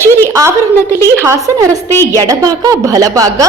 ಕಚೇರಿ ಆವರಣದಲ್ಲಿ ಹಾಸನ ರಸ್ತೆ ಎಡಭಾಗ, ಬಲಭಾಗ,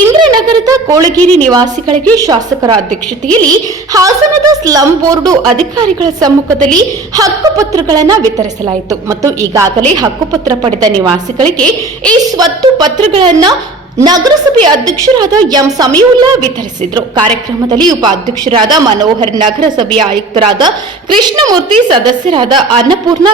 ಇಂದ್ರನಗರದ ಕೋಳಗಿರಿ ನಿವಾಸಿಗಳಿಗೆ ಶಾಸಕರ ಅಧ್ಯಕ್ಷತೆಯಲ್ಲಿ ಹಾಸನದ ಸ್ಲಂ ಬೋರ್ಡು ಅಧಿಕಾರಿಗಳ ಸಮ್ಮುಖದಲ್ಲಿ ಹಕ್ಕುಪತ್ರಗಳನ್ನು ವಿತರಿಸಲಾಯಿತು. ಮತ್ತು ಈಗಾಗಲೇ ಹಕ್ಕುಪತ್ರ ಪಡೆದ ನಿವಾಸಿಗಳಿಗೆ ಈ ಸ್ವತ್ತು ಪತ್ರಗಳನ್ನು ನಗರಸಭೆ ಅಧ್ಯಕ್ಷರಾದ ಎಂ ಸಮೀವುಲ್ಲಾ ವಿತರಿಸಿದರು. ಕಾರ್ಯಕ್ರಮದಲ್ಲಿ ಉಪಾಧ್ಯಕ್ಷರಾದ ಮನೋಹರ್ ನಗರಸಭೆಯ ಆಯುಕ್ತರಾದ ಕೃಷ್ಣಮೂರ್ತಿ, ಸದಸ್ಯರಾದ ಅನ್ನಪೂರ್ಣ,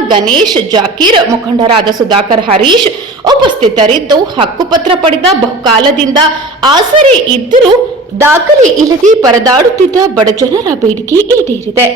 ಗಣೇಶ್, ಜಾಕೀರ್, ಮುಖಂಡರಾದ ಸುಧಾಕರ್, ಹರೀಶ್ ಉಪಸ್ಥಿತರಿದ್ದು. ಹಕ್ಕುಪತ್ರ ಪಡೆದ ಬಹುಕಾಲದಿಂದ ಆಸರೆ ಇದ್ದರೂ ದಾಖಲೆ ಇಲ್ಲದೆ ಪರದಾಡುತ್ತಿದ್ದ ಬಡಜನರ ಬೇಡಿಕೆ ಈಡೇರಿದೆ.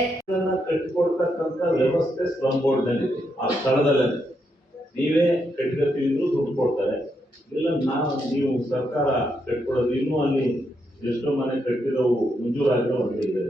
ನೀವೇ ಕಟ್ಟಿದ ಕಟ್ಟಿಕೊಡ್ತೀವಿದ್ರು ದುಡ್ಡು ಕೊಡ್ತಾರೆ. ಇಲ್ಲ, ನಾವು ನೀವು ಸರ್ಕಾರ ಕಟ್ಕೊಡೋದು, ಇನ್ನೂ ಅಲ್ಲಿ ಎಷ್ಟೋ ಮನೆ ಕಟ್ಟಿರೋವು ಮಂಜೂರಾಗಿರೋ ಅಂತ ಇದೆ.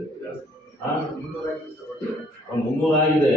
ಮುನ್ನೂರು ಆಗಿದೆ.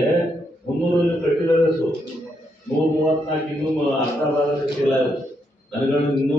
ಮುನ್ನೂರಲ್ಲಿ ಕಟ್ಟಿರೋದೇ ಸೊ. ನೂರ ಮೂವತ್ನಾಲ್ಕು, ಇನ್ನೂ ಅರ್ಧ ಭಾಗ ಕಟ್ಟಿಲ್ಲ. ಇವು. ಮನೆಗಳು ಇನ್ನೂ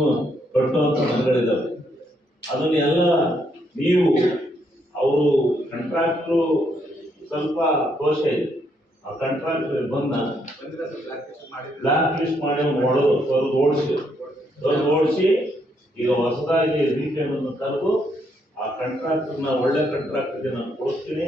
ಕಟ್ಟುವಂತ ಮನೆಗಳಿದ್ದಾವೆ ಅದನ್ನೆಲ್ಲ ನೀವು, ಅವರು ಕಾಂಟ್ರಾಕ್ಟ್ರು ಸ್ವಲ್ಪ ದೋಷ ಇದೆ. ಆ ಕಂಟ್ರಾಕ್ಟರ್ ಬಂದ ಬ್ಲಾಕ್ ಲಿಸ್ಟ್ ಮಾಡಿ ಮಾಡೋದು ಸ್ವಲ್ಪ ಓಡಿಸಿ. ಸ್ವಲ್ಪ ಓಡಿಸಿ ಈಗ ಹೊಸದಾಗಿ ರೀಪೇಮೆಂಟ್ ಕರೆದು ಆ ಕಾಂಟ್ರಾಕ್ಟರ್ನ ಒಳ್ಳೆ ಕಾಂಟ್ರಾಕ್ಟರ್ಗೆ ನಾನು ಕೊಡಿಸ್ತೀನಿ.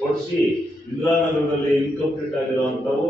ಕೊಡಿಸಿ ಇಂದಿರಾನಗರದಲ್ಲಿ ಇನ್ಕಂಪ್ಲೀಟ್ ಆಗಿರುವಂಥವು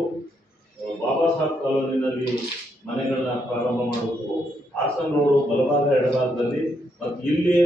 ಬಾಬಾ ಸಾಹೇಬ್ ಕಾಲೋನಿನಲ್ಲಿ ಮನೆಗಳನ್ನ ಪ್ರಾರಂಭ ಮಾಡಬೇಕು ಹಾಸನ್ ರೋಡು ಬಲಭಾಗ ಎಡಭಾಗದಲ್ಲಿ ಮತ್ತು ಇಲ್ಲಿ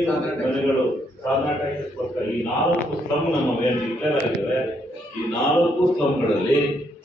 ಮನೆಗಳು ಕರ್ನಾಟಕ ಪಕ್ಕ ಈ ನಾಲ್ಕು ಸ್ತಂಭ ನಮ್ಮ ಏನು ಡಿಕ್ಲೇರ್ ಆಗಿದ್ದಾರೆ ಈ ನಾಲ್ಕು ಸ್ತಂಭಗಳಲ್ಲಿ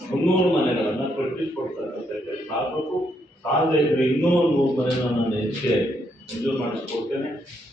ಮುನ್ನೂರು ಮನೆಗಳನ್ನು ಕಟ್ಟಿಸ್ಕೊಡ್ತಕ್ಕಂಥ ಕೆಲಸ ಆಗಬೇಕು ಸಾಧ್ಯ ಇನ್ನೂ ಒಂದು ನೂರು ಮನೆಗಳನ್ನು ನಾನು ಹೆಚ್ಚಿಗೆ ಮಂಜೂರು ಮಾಡಿಸ್ಕೊಡ್ತೇನೆ.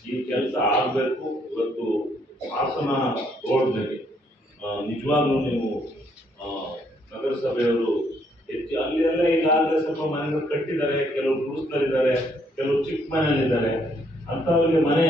ಈ ಕೆಲಸ ಆಗಬೇಕು. ಇವತ್ತು ಹಾಸನ ರೋಡ್ನಲ್ಲಿ ನಿಜವಾಗ್ಲೂ ನೀವು ನಗರಸಭೆಯವರು ಹೆಚ್ಚು ಅಲ್ಲಿ ಎಲ್ಲ ಈಗಾಗಲೇ ಸ್ವಲ್ಪ ಮನೆಗಳು ಕಟ್ಟಿದ್ದಾರೆ. ಕೆಲವು ಗುಡಿಸ್ನಲ್ಲಿದ್ದಾರೆ ಕೆಲವು ಚಿಕ್ಕ ಮನೆಯಲ್ಲಿದ್ದಾರೆ. ಅಂಥವ್ರಿಗೆ ಮನೆ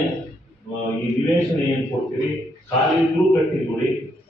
ಈ ನಿವೇಶನ ಏನು ಕೊಡ್ತೀರಿ? ಖಾಲಿ ಇದ್ರೂ ಕಟ್ಟಿಕೊಡಿ,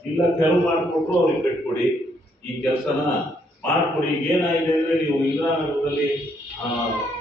ಇಲ್ಲ ತೆರವು ಮಾಡಿಕೊಟ್ರು ಅವ್ರಿಗೆ ಕಟ್ಕೊಡಿ. ಈ ಕೆಲಸನ ಮಾಡಿಕೊಡಿ. ಏನಾಗಿದೆ ಅಂದ್ರೆ ನೀವು ಇಂದಿರಾನಗರದಲ್ಲಿ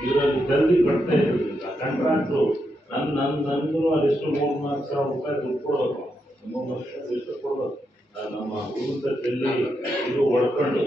ಇದರಲ್ಲಿ ಜಲ್ದಿ ಕಟ್ತಾ ಇದ್ರಿಂದ ಕಂಟ್ರಾಕ್ಟ್ರು ನನ್ನ ನನ್ನ ನನಗೂ ಅದೆಷ್ಟು ಮೂರು ನಾಲ್ಕು ಸಾವಿರ ರೂಪಾಯಿ ದುಡ್ಡು ಕೊಡೋದು. ಮೂರು ಸಾವಿರ ಎಷ್ಟು ಕೊಡ್ಬೇಕು ನಮ್ಮ ಹುಡುಗಲ್ಲಿ ಇದು ಹೊಡ್ಕೊಂಡು